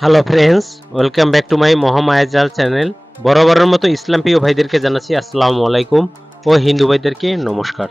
Hello friends welcome back to my Mahamayajal channel বরাবরের মতো ইসলাম প্রিয় ভাইদেরকে জানাচ্ছি আসসালামু আলাইকুম ও হিন্দু ভাইদেরকে নমস্কার।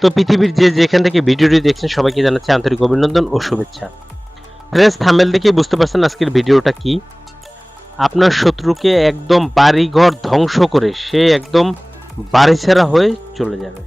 তো পৃথিবীর যে যেখান থেকে ভিডিওটি দেখছেন সবাইকে জানাচ্ছি আন্তরিক অভিনন্দন ও শুভেচ্ছা। ফ্রেন্ডস থামেল দেখে বুঝতে পারছেন আজকের ভিডিওটা কি? আপনার শত্রুকে একদম বাড়িঘর ধ্বংস করে সে একদম বাড়িছাড়া হয়ে চলে যাবে।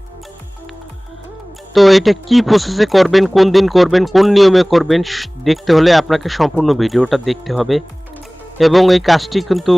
তো এটা কি প্রসেসে করবেন, কোন দিন করবেন, কোন নিয়মে করবেন দেখতে হলে আপনাকে সম্পূর্ণ ভিডিওটা দেখতে হবে। এবং এই কাজটি কিন্তু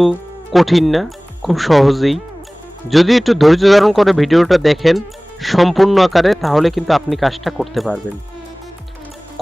কঠিন না, খুব সহজেই। যদি একটু ধৈর্য ধারণ করে ভিডিওটা দেখেন সম্পূর্ণ আকারে, তাহলে কিন্তু আপনি কাজটা করতে পারবেন।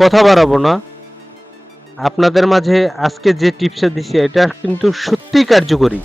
কথা বাড়াবো না। আপনাদের মাঝে আজকে যে টিপসটা দিছি, এটা কিন্তু সত্যি কার্যকরী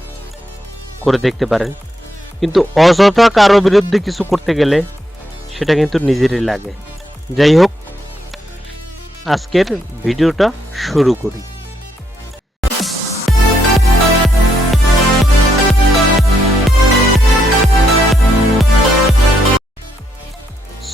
করে দেখতে পারেন। কিন্তু অযথা কারও বিরুদ্ধে কিছু করতে গেলে সেটা কিন্তু নিজেরই লাগে। যাই হোক, আজকের ভিডিওটা শুরু করি।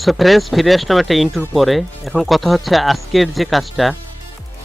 সো ফ্রেন্ডস ফিরে আসলাম একটা ইন্টুর পরে। এখন কথা হচ্ছে আজকের যে কাজটা,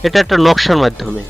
এটা একটা নকশার মাধ্যমে।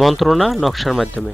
মন্ত্রণা নকশার মাধ্যমে।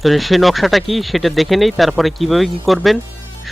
তো সেই নকশাটা কি সেটা দেখে নেই, তারপরে কীভাবে কি করবেন,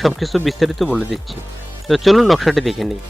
সবকিছু বিস্তারিত বলে দিচ্ছি। তো চলুন নকশাটি দেখে নিই।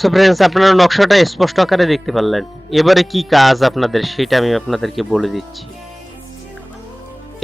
সো ফ্রেন্ডস আপনারা নকশাটা স্পষ্ট আকারে দেখতে পারলেন। এবারে কি কাজ আপনাদের সেটা আমি আপনাদেরকে বলে দিচ্ছি।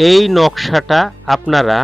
এই নকশাটা আপনারা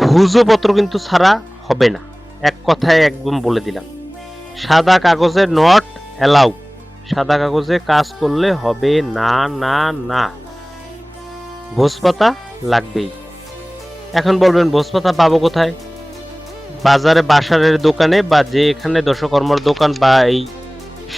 ভুজপত্র কিন্তু ছাড়া হবে না। এক কথায় একদম বলে দিলাম। সাদা কাগজে নট অ্যালাউ সাদা কাগজে কাজ করলে হবে না না না। ভোজপাতা লাগবেই। এখন বলবেন, ভোজপাতা পাবো কোথায়? বাজারে বাসারের দোকানে বা যে এখানে দশকর্মার দোকান বা এই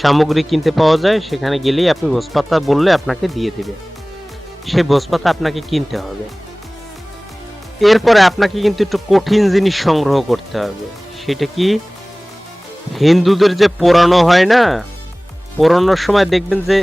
সামগ্রী কিনতে পাওয়া যায়, সেখানে গেলেই আপনি ভোজপাতা বললে আপনাকে দিয়ে দিবে। সেই ভোজপাতা আপনাকে কিনতে হবে। এরপরে আপনাকে কিন্তু একটু কঠিন জিনিস সংগ্রহ করতে হবে। সেটা কি? হিন্দুদের যে পোড়ানো হয় না, পোড়ানোর সময় দেখবেন যে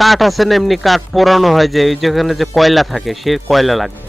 কাঠ আছে না, এমনি কাঠ পোড়ানো হয় যে, ওই যেখানে যে কয়লা থাকে, সে কয়লা লাগবে।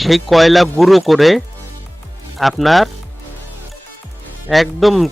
সেই কয়লা গুঁড়ো করে আপনার একদম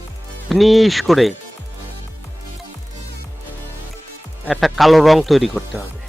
ফিনিশ করে একটা কালো রং তৈরি করতে হবে।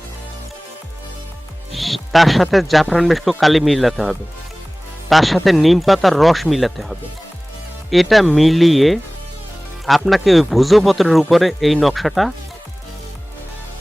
তার সাথে জাফরান মেশকো কালি মিলাতে হবে। তার সাথে নিম পাতার রস মিলাতে হবে। এটা মিলিয়ে আপনাকে ওই ভুজপত্রের উপরে এই নকশাটা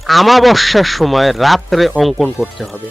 আমাবস্যার সময় রাত্রে অঙ্কন করতে হবে।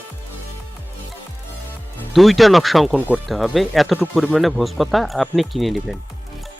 দুইটা নকশা অঙ্কন করতে হবে। এতটুকু পরিমাণে ভোজপাতা আপনি কিনে নেবেন।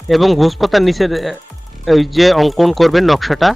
এবং ভোজপাতার নিচের ওই যে অঙ্কন করবেন নকশাটা,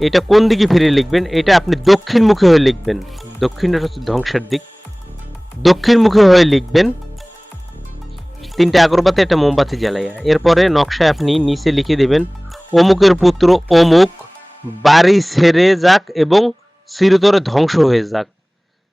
এটা কোন দিকে ফিরে লিখবেন, এটা আপনি দক্ষিণ মুখে হয়ে লিখবেন। দক্ষিণের হচ্ছে ধ্বংসের দিক। দক্ষিণ মুখে হয়ে লিখবেন তিনটে আগরবাতি, একটা মোমবাতি জ্বালাইয়া। এরপরে নকশায় আপনি নিচে লিখে দেবেন, অমুকের পুত্র অমুক, বাড়ি ছেড়ে যাক এবং চিরতরে ধ্বংস হয়ে যাক।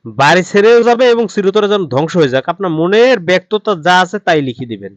বাড়ি ছেড়েও যাবে এবং চিরতরে যেন ধ্বংস হয়ে যাক। আপনার মনের ব্যক্ততা যা আছে তাই লিখে দিবেন।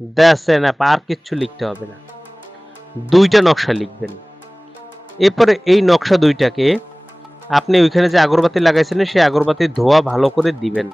দেখছেন আর কিচ্ছু লিখতে হবে না। দুইটা নকশা লিখবেন। এরপরে এই নকশা দুইটাকে আপনি ওইখানে যে আগরবাতি লাগাইছেন, সেই আগরবাতি ধোয়া ভালো করে দিবেন।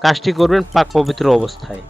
কাজটি করবেন পাক পবিত্র অবস্থায়।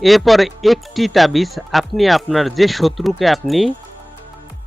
এরপরে একটি তাবিজ আপনি আপনার যে শত্রুকে আপনি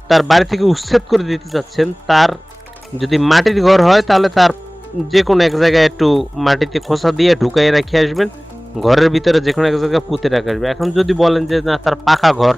তার বাড়ি থেকে উচ্ছেদ করে দিতে চাচ্ছেন, তার যদি মাটির ঘর হয়, তাহলে তার যে কোনো এক জায়গায় একটু মাটিতে খোসা দিয়ে ঢুকাই রেখে আসবেন, ঘরের ভিতরে যে কোনো এক জায়গায় পুঁতে রেখে আসবে। এখন যদি বলেন যে, না, তার পাকা ঘর,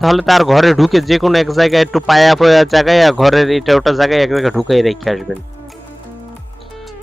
তাহলে তার ঘরে ঢুকে যে কোনো এক জায়গায় একটু পায়া পয়া জায়গায় ঘরের এটা ওটা জায়গায় এক জায়গায় ঢুকাই রেখে আসবেন।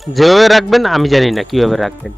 যেভাবে রাখবেন, আমি জানি না কীভাবে রাখবেন।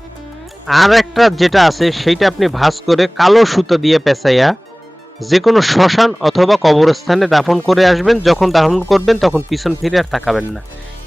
আর একটা যেটা আছে, সেইটা আপনি ভাঁজ করে কালো সুতো দিয়ে পেঁচাইয়া যে কোনো শ্মশান অথবা কবরস্থানে দাফন করে আসবেন। যখন দাফন করবেন, তখন পিছন ফিরে আর তাকাবেন না।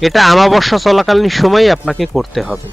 এটা আমাবস্যা চলাকালীন সময় আপনাকে করতে হবে।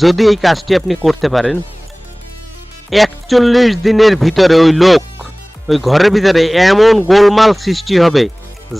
যদি এই কাজটি আপনি করতে পারেন, একচল্লিশ দিনের ভিতরে ওই লোক, ওই ঘরের ভিতরে এমন গোলমাল সৃষ্টি হবে,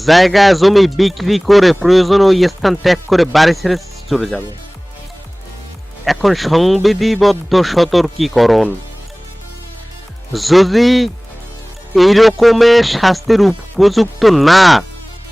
জায়গা, জমি বিক্রি করে প্রয়োজন ওই স্থান ত্যাগ করে বাড়ি ছেড়ে চলে যাবে। এখন সংবিধিবদ্ধ সতর্কীকরণ। যদি এই রকমের শাস্তির উপযুক্ত না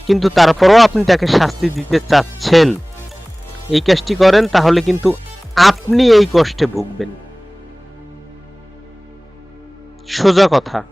কিন্তু তারপরেও আপনি তাকে শাস্তি দিতে চাচ্ছেন। এই কাজটি করেন, তাহলে কিন্তু আপনি এই কষ্টে ভুগবেন। সোজা কথা।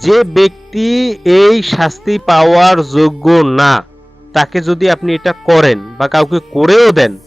যে ব্যক্তি এই শাস্তি পাওয়ার যোগ্য না, তাকে যদি আপনি এটা করেন বা কাউকে করেও দেন,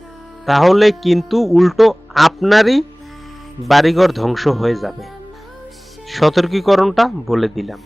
তাহলে কিন্তু উল্টো আপনারই বাড়িঘর ধ্বংস হয়ে যাবে। সতর্কীকরণটা বলে দিলাম।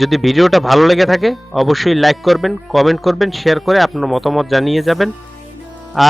যদি ভিডিওটা ভালো লেগে থাকে, অবশ্যই লাইক করবেন কমেন্ট করবেন শেয়ার করে আপনার মতামত জানিয়ে যাবেন।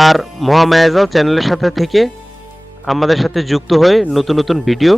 আর মহামায়াজাল চ্যানেলের সাথে থেকে আমাদের সাথে যুক্ত হয়ে নতুন নতুন ভিডিও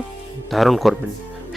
ধারণ করবেন।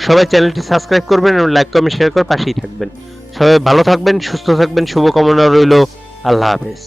সবাই চ্যানেলটি সাবস্ক্রাইব করবেন এবং লাইক কমেন্ট শেয়ার করে পাশেই থাকবেন। সবাই ভালো থাকবেন, সুস্থ থাকবেন, শুভকামনা রইল। আল্লাহ হাফেজ।